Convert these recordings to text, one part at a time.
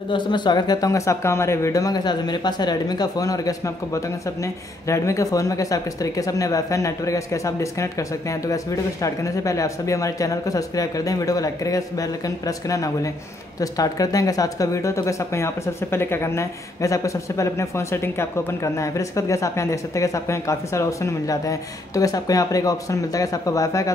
तो दोस्तों, मैं स्वागत करता हूँ कैसे आपका हमारे वीडियो में। कैसे आज मेरे पास है रेडमी का फ़ोन और कैसे मैं आपको बताऊँगा अपने रेडमी के फ़ोन में कैसे आप किस तरीके से अपने वाईफाई नेटवर्क कैसे आप डिस्कनेक्ट कर सकते हैं। तो कैसे वीडियो को स्टार्ट करने से पहले आप सभी हमारे चैनल को सब्सक्राइब कर दें। वीडियो को लाइक करेगा बेल आइकन प्रेस करना ना भूलें। तो स्टार्ट करते हैं कैसे आज का वीडियो। तो कैसे आपको यहाँ पर सबसे पहले क्या करना है? वैसे आपको सबसे पहले अपने फ़ोन सेटिंग के आपको ओपन करना है। फिर इसके बाद कैसे आप यहाँ देख सकते हैं कैसे आपको यहाँ काफ़ी सारे ऑप्शन मिल जाते हैं। तो कैसे आपको यहाँ पर एक ऑप्शन मिलता है कैसे आपका वाईफाई का।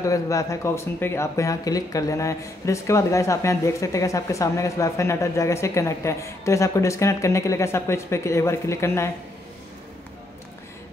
तो कैसे वाईफाई का ऑप्शन पर आपको यहाँ क्लिक कर लेना है। फिर इसके बाद गैस आप यहाँ देख सकते हैं कैसे आपके सामने कैसे वाईफाई नेटवर्क जगह से कनेक्ट है। तो ऐसे आपको डिस्कनेक्ट करने के लिए कैसे आपको इस पर एक बार क्लिक करना है।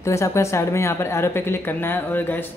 तो ऐसे आपको साइड में यहाँ पर एरो पे क्लिक करना है और गैस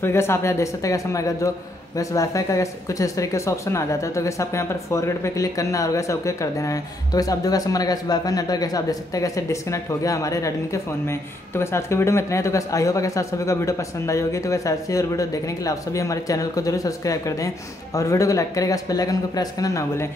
फिर गैस आप यहाँ देख सकते हैं कैसे हमारे जो वैसे वाईफाई का कुछ इस तरीके से ऑप्शन आ जाता है तो कैसे आपको यहाँ पर फॉरवर्ड पे क्लिक करना है और कैसे ओके कर देना है। तो कैसे अब जो कैसे हमारा कैसे वाईफाई नेटवर्क कैसे आप देख सकते हैं कैसे डिस्कनेक्ट हो गया हमारे रेडमी के फ़ोन में। तो कैसे आज के वीडियो में इतना है। तो कैसे आई होप कैसे आप सभी का वीडियो पसंद आई होगी। तो कैसे ऐसी और वीडियो देखने के लिए आप सभी हमारे चैनल को ज़रूर सब्सक्राइब कर दें और वीडियो को लाइक करेगा इस आइकन को प्रेस करना ना भूलें।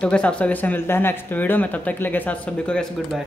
तो कैसे आप सभी से मिलता है नेक्स्ट वीडियो में। तब तक के लिए कैसे आप सभी को कैसे गुड बाय